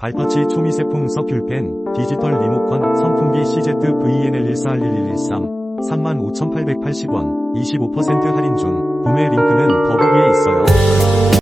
발터치 초미세풍 서큘펜 디지털 리모컨 선풍기 CZ VNL141113 35,880원 25% 할인 중 구매 링크는 더보기에 있어요.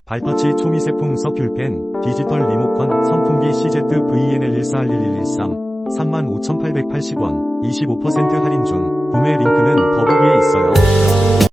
발터치 초미세풍 서큘펜 디지털 리모컨 선풍기 CZ VNL141113 35,880원 25% 할인 중 구매 링크는 더보기에 있어요.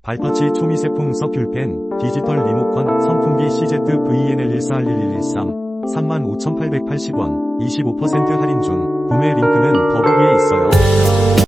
발터치 초미세풍 서큘펜 디지털 리모컨 선풍기 CZ VNL141113 35,880원 25% 할인 중 구매 링크는 더보기에 있어요.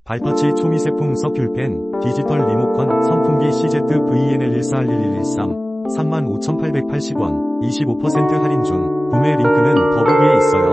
발터치 초미세풍 서큘펜 디지털 리모컨 선풍기 CZ VNL141113 35,880원 25% 할인 중 구매 링크는 더보기에 있어요.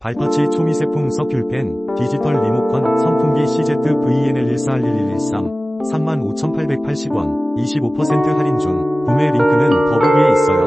발터치 초미세풍 서큘펜 디지털 리모컨 선풍기 CZ VNL141113 35,880원 25% 할인 중 구매 링크는 더보기에 있어요.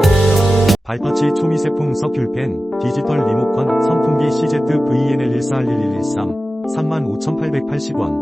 발터치 초미세풍 서큘펜 디지털 리모컨 선풍기 CZ VNL141113 35,880원